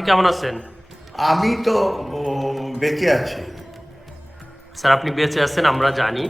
আপনি কেমন আছেন? আমি তো বেঁচে আছি। স্যার আপনি বেঁচে আছেন আমরা জানি।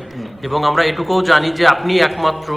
এবং আমরা এটুকুও জানি যে আপনি একমাত্র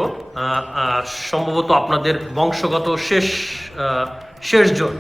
সম্ভবত আপনাদের বংশগত শেষ শেষজন।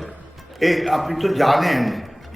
এই আপনি তো জানেন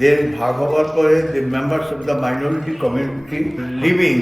যে ভাগ হওয়ার পরে যে members of the minority community living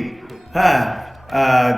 হ্যাঁ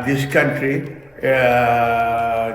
this country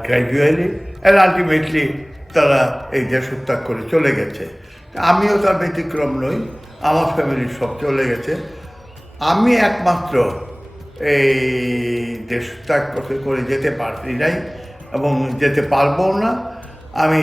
gradually and ultimately তারা এই দেশ ত্যাগ করে চলে গেছে। আমিও তার ব্যতিক্রম নই, আমার ফ্যামিলির সব চলে গেছে। আমি একমাত্র এই দেশ ত্যাগ করে যেতে পারি নাই এবং যেতে পারব না। আমি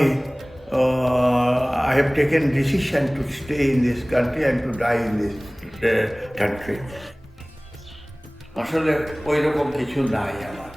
I have taken decision to stay in this country and to die in this country আসলে ওই রকম কিছু নাই আমার।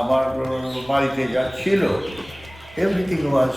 আমার বাড়িতে যা ছিল এভরিথিং ওয়াজ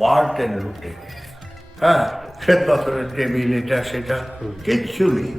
ওয়ার্ট অ্যান্ড লুটেড হ্যাঁ শ্বেত পাথরের টেবিল এটা সেটা কিচ্ছু নেই।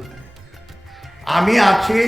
আমি আছি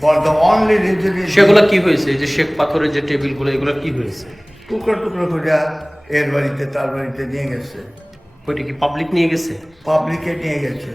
ফর দ্য অনলি রিজন সেগুলো কি হয়েছে? এই যে শেখ পাথরের যে টেবিলগুলো এগুলো কি হয়েছে? টুকরো টুকরো করে এর বাড়িতে তার বাড়িতে নিয়ে গেছে। ওইটা কি পাবলিক নিয়ে গেছে? পাবলিকে নিয়ে গেছে।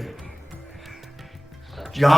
যা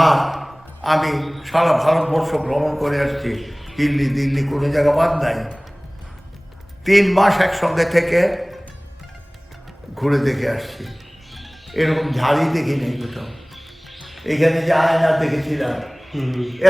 আমি সারা ভারতবর্ষ ভ্রমণ করে আসছি দিল্লি দিল্লি কোনো জায়গা বাদ নাই। তিন মাস একসঙ্গে থেকে ঘুরে দেখে আসছি। এরকম ঝাড়ি দেখি নেই কোথাও। এখানে যে আয়না দেখেছিলাম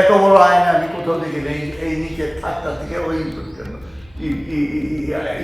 এত বড় আয়না আমি কোথাও দেখি নেই এই নিচে থাকটা থেকে ওই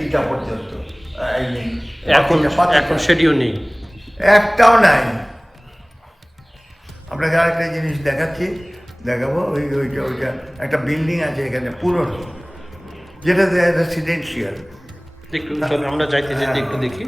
ইটা পর্যন্ত। এখন এখন সেটিও নেই। একটাও নাই। আপনাকে আরেকটা জিনিস দেখাচ্ছি দেখাবো ওই ওইটা ওইটা একটা বিল্ডিং আছে এখানে পুরনো। যেটা রেসিডেন্সিয়াল একটু আমরা যাইতে যেতে একটু দেখি।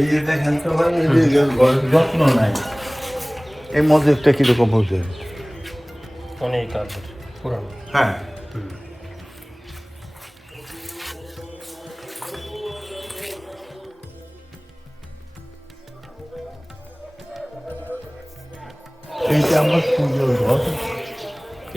এই যে দেখেন তো ভাই, এই যে যত্ন নাই। এই মসজিদটা কীরকম হচ্ছে অনেক আগের পুরানো। হ্যাঁ। এইটা আমার পুজোর ঘর।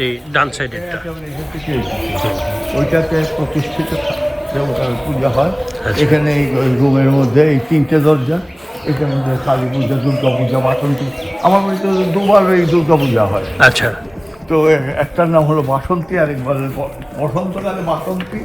এই ডান সাইডেরটা। ওইটাতে প্রতিষ্ঠিত দেবতার পূজা হয় আচ্ছা। এখানে এই রুমের মধ্যে এই তিনটে দরজা। মধ্যে কালী পূজা দুর্গা পূজা বাসন্তী আমার বাড়িতে দুবার এই দুর্গা পূজা হয়। আচ্ছা। তো একটার নাম হলো বাসন্তী আর একবার বসন্তকালে বাসন্তী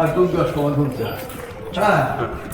আর দুর্গার সময় দুর্গা। হ্যাঁ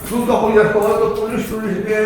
দুর্গা পূজার সময় তো পুলিশ টুলিশ দিয়ে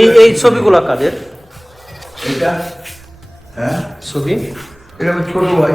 এই এই ছবিগুলো কাদের? এটা হ্যাঁ? ছবি? এটা আমার ছোট ভাই।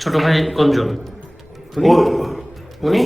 ছোট ভাই কোনজন? উনি? উনি?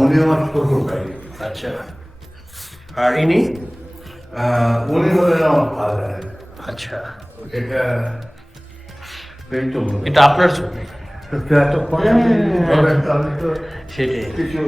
উনি আমার ছোট ভাই। আচ্ছা। আর ইনি উনি হলেন আমার ফাদার আচ্ছা। এটা এই তো এটা আপনার সেটাই। কিছু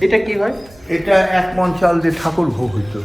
এটা কি হয়? এটা এক মন চাল দিয়ে ঠাকুর ভোগ হইতো।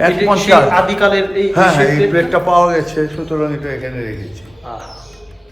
এক মন চাল আদিকালের এই হ্যাঁ হ্যাঁ এই প্লেটটা পাওয়া গেছে সুতরাং এটা এখানে রেখেছি। আহ,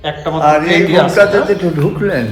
একটা আর এই রুমটাতে না? যেটা ঢুকলেন।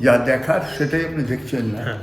যা দেখার সেটাই আপনি দেখছেন না। হ্যাঁ।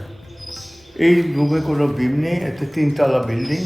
এই রুমে কোনো বিম নেই এতে তিনতলা বিল্ডিং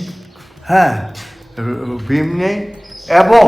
হ্যাঁ বিম নেই এবং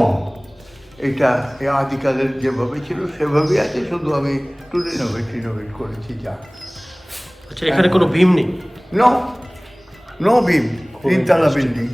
এটা আদিকালের যেভাবে ছিল সেভাবেই আছে শুধু আমি একটু রিনোভেট রিনোভেট করেছি যা। আচ্ছা এখানে কোনো ভীম নেই? নো নো বিম তিনতলা বিল্ডিং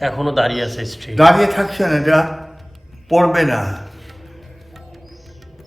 এখনও দাঁড়িয়ে আছে দাঁড়িয়ে থাকছে না এটা পড়বে না।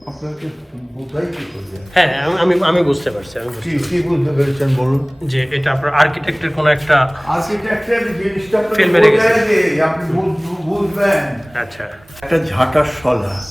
আপনাকে বোঝাই কি করবে? হ্যাঁ আমি- আমি বুঝতে পারছি আমি কি কি বুঝতে পেরেছেন বলুন? যে এটা আপনার আর্কিটেক্টের কোনো একটা আর্কিটেক্টের জিনিসটা রেখেছে। আপনি বুঝ- বুঝবেন। আচ্ছা। একটা ঝাঁটার সলা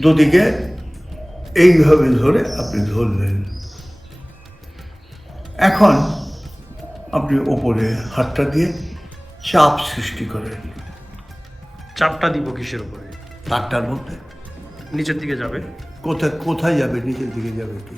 দুদিকে এইভাবে ধরে আপনি ধরলেন এখন আপনি ওপরে হাতটা দিয়ে চাপ সৃষ্টি করেন। চাপটা দিব কিসের উপরে? তারটার মধ্যে? নিচের দিকে যাবে। কোথায় কোথায় যাবে? নিচের দিকে যাবে কি?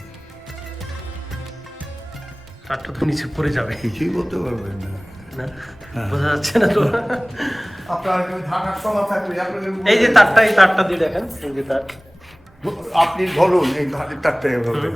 তারটা তো নিচে পড়ে যাবে। কিছুই বলতে পারবেন না। না? বোঝা যাচ্ছে না তো। আপনার এখানে থাকার থাকলে এই যে তারটা এই তারটা দিয়ে দেখেন এই যে তার। আপনি ধরুন এই তারটা এভাবে।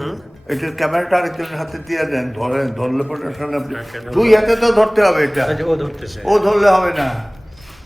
এটা ক্যামেরাটা আরেকজনের হাতে দিয়ে দেন ধরেন ধরলে পরে আপনি দুই হাতে তো ধরতে হবে এটা। ও ধরতেছে। ও ধরলে হবে না।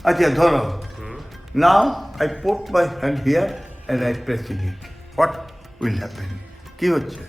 আচ্ছা ধরো। Now I put my hand here and I pressing it what will happen কি হচ্ছে?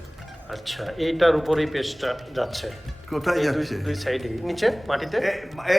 আচ্ছা এইটার উপরেই পেস্টটা যাচ্ছে। কোথায় এই যাচ্ছে? দুই সাইডে। নিচে? মাটিতে?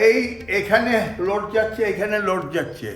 এই এখানে লোড যাচ্ছে এখানে লোড যাচ্ছে।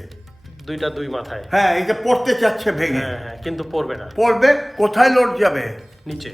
দুইটা দুই মাথায়। হ্যাঁ এটা পড়তে চাচ্ছে ভেঙে। হ্যাঁ হ্যাঁ কিন্তু পড়বে না। পড়বে কোথায় লোড যাবে? নিচে।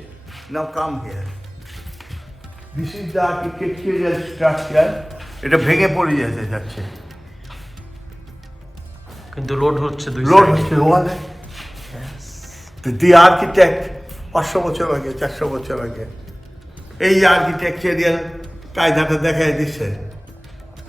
Now come here. This is the architectural structure. এটা ভেঙে পড়ে যেতে যাচ্ছে। কিন্তু লোড হচ্ছে দুই লোড। হচ্ছে ওয়ালে দি আর্কিটেক্ট পাঁচশো বছর আগে চারশো বছর আগে এই আর্কিটেকচারিয়াল কায়দাটা দেখাই দিচ্ছে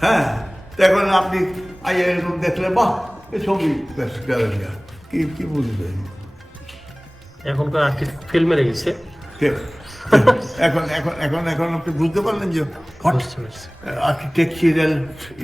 হ্যাঁ তো এখন আপনি এরকম দেখলে বাহ এ ছবি। ব্যাস গেলেন গা। কি কি বুঝবেন? এখনকার আর্টিস্ট ফিল্ম মেরে গেছে এখন এখন এখন এখন আপনি বুঝতে পারলেন যে। আর্কিটেকচারাল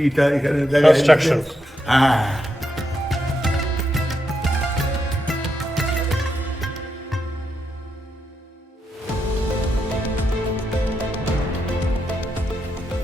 এটা এখানে। হ্যাঁ।